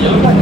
There's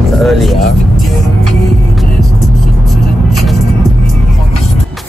yeah, early, huh?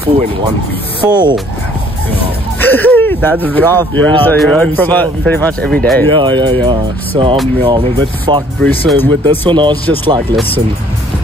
Four in one week. Four. That's rough, bro. Yeah, so you work so- pretty, pretty much every day. Yeah, yeah, yeah. So I'm, yeah, I'm a bit fucked, bro. So with this one, I was just like, listen,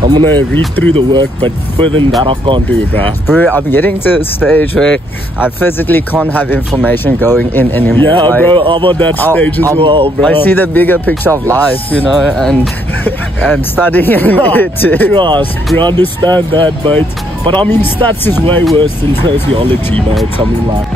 I'm gonna read through the work, but further than that, I can't do, it, bro. Bro, I'm getting to a stage where I physically can't have information going in anymore. Yeah, Like, bro. I'm on that I'll- stage as I'm- well, bro. I see the bigger picture of life, you know, and and studying it. Trust, bro. Understand that, mate. But I mean, stats is way worse than sociology, mate. I mean, like.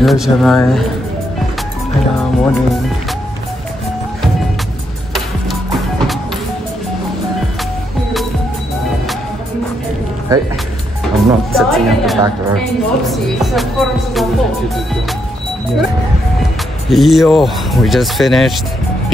Hello, Shamai. Hello, morning. Hey, I'm not sitting at the back row. Yo, we just finished.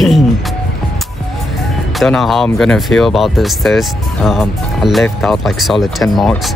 Don't know how I'm gonna feel about this test. Um, I left out like solid 10 marks.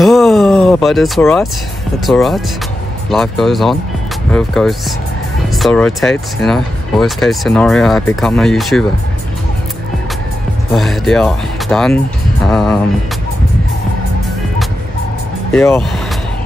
Oh, but it's alright. It's alright. Life goes on. Earth goes, still rotates, you know. Worst case scenario, I become a YouTuber. But yeah, done. Um, yeah,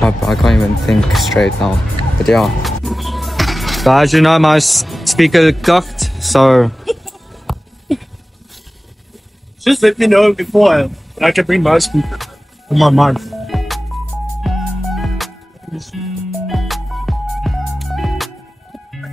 I, I can't even think straight now. But yeah. as you know my speaker ducked, so Just let me know before I, I can bring my speaker on my mic.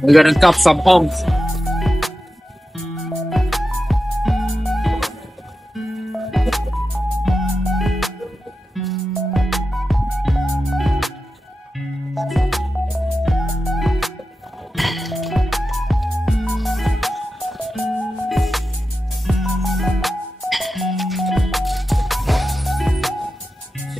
We're gonna cup some homes.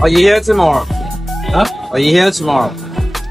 Are you here tomorrow? Huh? Are you here tomorrow?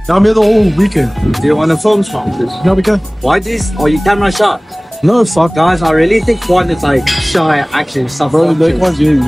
I'm here the whole weekend. Do you want to film some? No, we can. Why this? Are you camera shy? No, fuck. Guys, I really think one is like shy action stuff. Bro, the next one's you.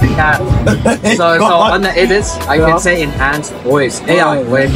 Yeah. So, so on the edits, I Yeah. can say enhanced voice. AI voice.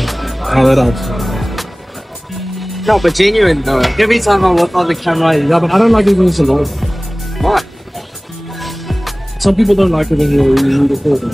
Oh, that. No, but genuine though. Every time I look on the camera, Yeah, but I don't like it when it's alone. Why? Some people don't like it when you're you recording.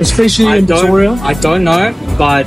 Especially I in Victoria. I don't know, but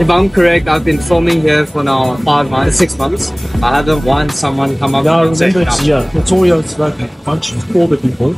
if I'm correct, I've been filming here for now five months, six months. I haven't won someone come up Yeah, remember, it's, yeah, Victoria, it's like a bunch of older people.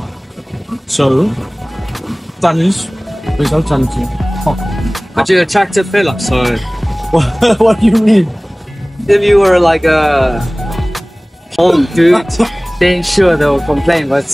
So, Tanis, there's no Tanis here. but you're attractive fella, so What, what do you mean? if you were like a old dude, then sure they'll complain. But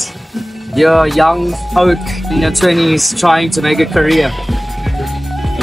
you're a young folk in your twenties trying to make a career.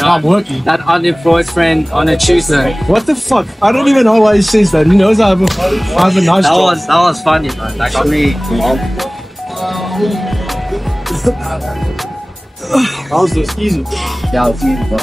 I'm working. that unemployed friend on a Tuesday. What the fuck? I don't even know why he says that. He knows I have a, I have a nice That job. was that was funny, man. That got me. How's this? Easy. Yeah, it's easy, bro.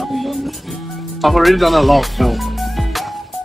I've already done a lot. No.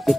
Good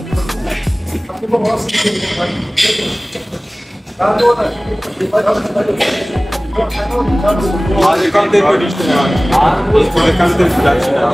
The content production now. For the content production now.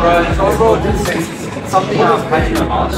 Bro, something passionate about.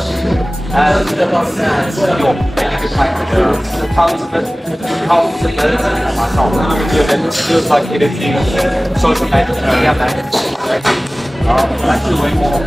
And your medical practice, accountability, accountability myself. Yeah, it feels like editing social media. Yeah, man. Um, actually, way more.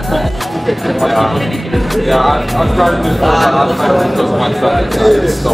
Yeah, I, I've tried to do but I've tried to just one stuff. It's so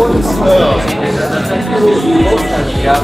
Yeah,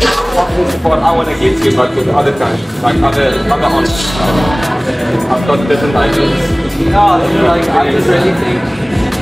or what I want to get to, but with other times, like other other honest. Uh, I've got different ideas. No, like I just really think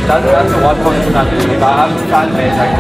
that's that's the one point that I believe. I have fan base like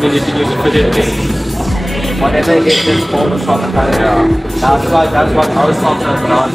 Then you can use it for the whatever it is, just form from the fan. Yeah. That's why that's what I was talking about.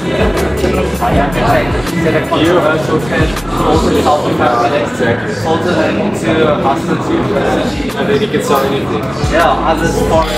I have to say, instead of controversial shit, also help the fan alter them into a custom university. And then you can sell anything. Yeah, other sports.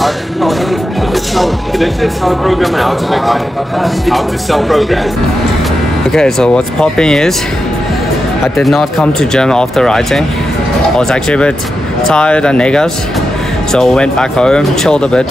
Other, no, any, it's no, You can actually sell a program and how to make money. How to sell programs. Okay, so what's popping is I did not come to gym after writing. I was actually a bit tired and niggas. So we went back home, chilled a bit.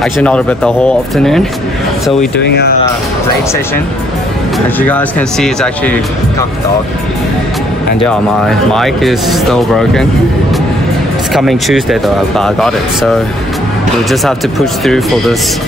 Actually not a bit, the whole afternoon. So we're doing a late session. As you guys can see, it's actually cock dog. And yeah, my mic is still broken. It's coming Tuesday though, but I got it. So we'll just have to push through for this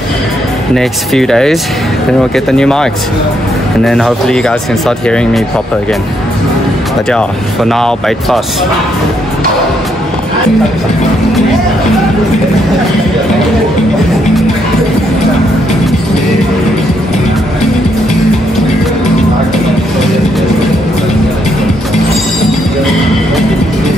next few days. Then we'll get the new mics. And then hopefully you guys can start hearing me proper again. But yeah, for now, bait plus. Thank you.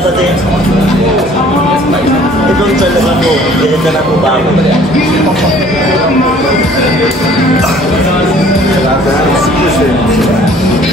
ng dati. Ito ang talaga ko. Ganda na po ba ako.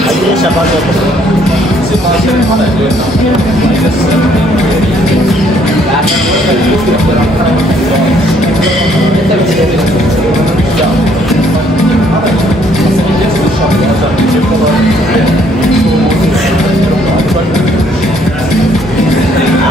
Ay, yun siya bago ko.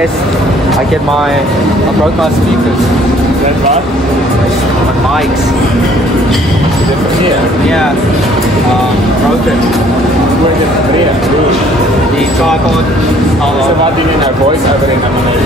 chest. I get my, I broke my speakers, That right? my mics. Yeah. Yeah, um, broken. Hoe dit gebreek, bro. The tripod. So Uh, wat doen jy nou? Voice over en dan net.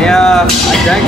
yeah, I think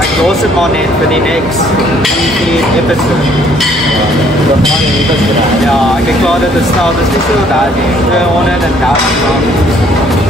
I lost it on it for the next EP episode. Dan gaan jy nie bes geraak. Ja, het klaar dit stel, dis nie so bad nie. 230 rand. Dis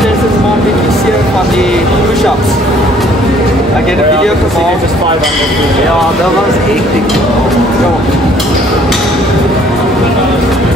Chest is seer van die push-ups. Ek het 'n video gemaak. Dis 500. Ja, dat was hectic. Ja.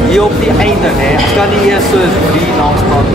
Hier op die einde, hè. Ek kan nie eers so 3 lank vat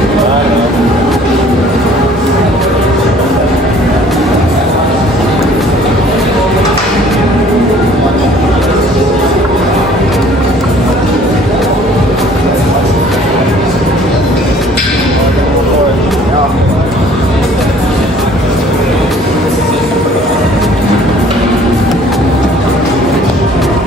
nie. Let's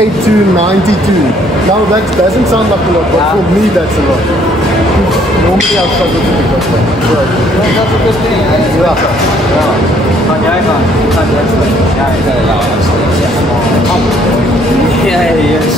108 to 92. Now that doesn't sound like a lot, but for me that's a lot. Normally I've to pick up that. Yeah. That's thing. Yeah. Ja, Ja, yes.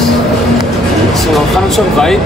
So, gaan we zo wijd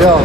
ja.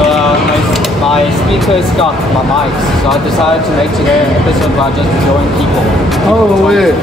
So my, my speakers got my mics, so I decided to make today an episode I just join people. Oh wait.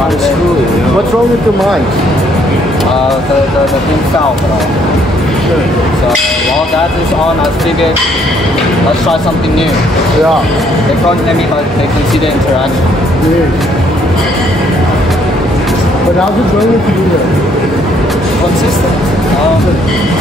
But then, What's wrong with the mic? uh, the, the, the thing fell. So while that is on, I figured let's try something new. Yeah. They can't hear me, but they can see the interaction. Yeah. But how's it going with you? Consistent. Um,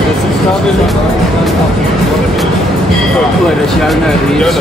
this is jou nou hier.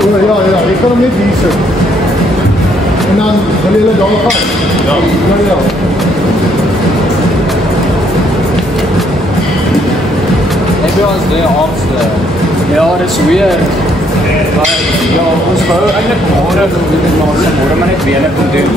Oh ja, ja, ik kan hem net hier zetten. En dan wil je daar gaan? Ja. Ja, ja. Everyone's there. Ja, dis weird. Maar ja, ons wou eintlik môre gedoen het, maar ons môre maar net bene kom doen.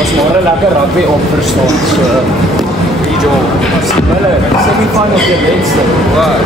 Ons môre lekker rugby op verstaan. So Joe. Mölle, Semifinal der Letzte. Wow,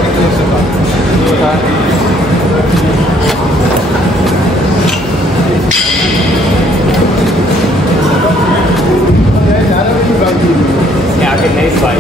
Ja, gemäß sein.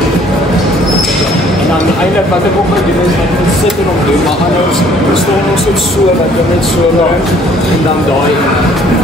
Und dann eine Plattengruppe, die wir dann sitten om te maken. We stonden ons het zo, we hebben het zo lang. En dan daar.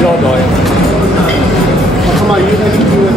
Daai Ek klaar daai. Kom maar hier net doen.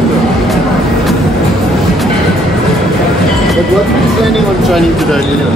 But what are you planning on training today, Lilian?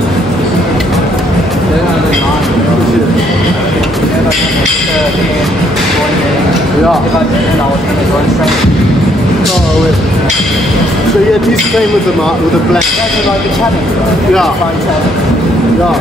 Yeah. Oh, wait. So yeah, this came with ma- with a plan. like a challenge? Yeah. Yeah.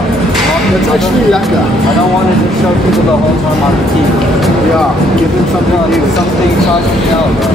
That's actually lekker. I don't want to just show people the whole time my routine. Yeah. Give them something No, new. it's something, try something else, bro.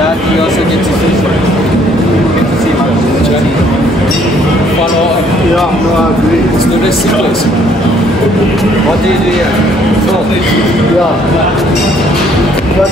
That you also get to see, you get to see my journey. Follow up. Yeah, no, I agree. It's not as simple What do you do here? Film. Yeah. But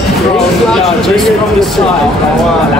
yeah, just from the side.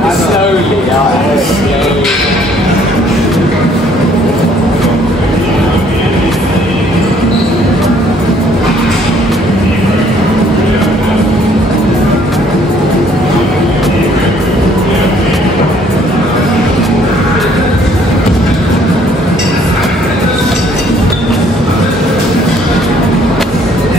Like slowly, yeah, slowly.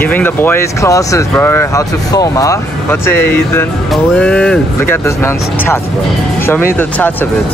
Giving the boys classes, bro. How to film, huh? What's it, Ethan? Oh, yeah. Look at this man's tat, bro. Show me the tat of it.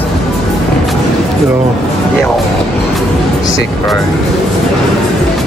Yeah. Yeah. Sick, bro.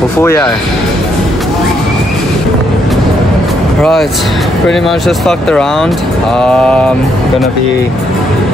Before yeah. Right, pretty much just fucked around. Um, gonna be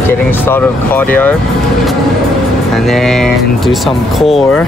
getting started with cardio and then do some core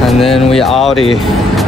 and then we outie.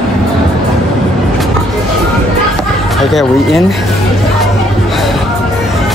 Okay, we in.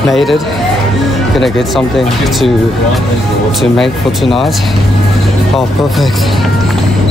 Made it. Gonna get something to to make for tonight. Oh, perfect.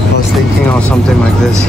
I was thinking of something like this.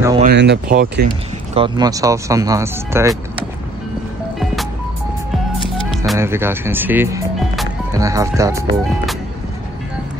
No one in the parking. Got myself some nice steak. I don't know if you guys can see. Gonna have that for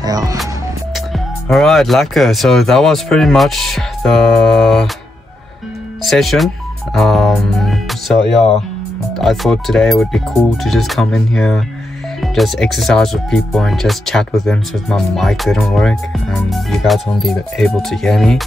yeah. Alright, lekker. So that was pretty much the session. Um, so yeah, I thought today it would be cool to just come in here, just exercise with people and just chat with them since my mic didn't work and you guys won't be able to hear me.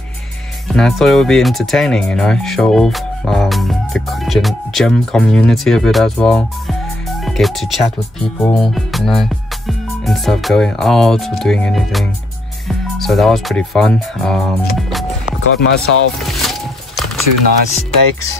And I thought it would be entertaining, you know, show off um, the gym community a bit as well. Get to chat with people, you know, instead of going out or doing anything. So that was pretty fun. Um, got myself two nice steaks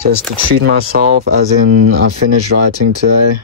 just to treat myself, as in I finished writing today.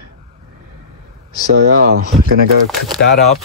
So yeah, I'm gonna go cook that up.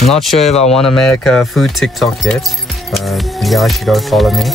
I'm not sure if I want to make a food TikTok yet, but yeah, I should go follow me.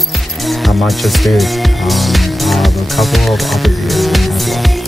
I might just do. Um, I have a couple of other videos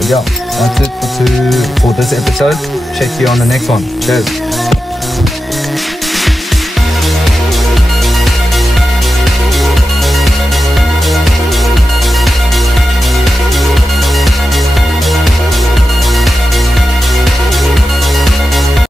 yeah, that's it for, two, for this episode. Check you on the next one. Cheers.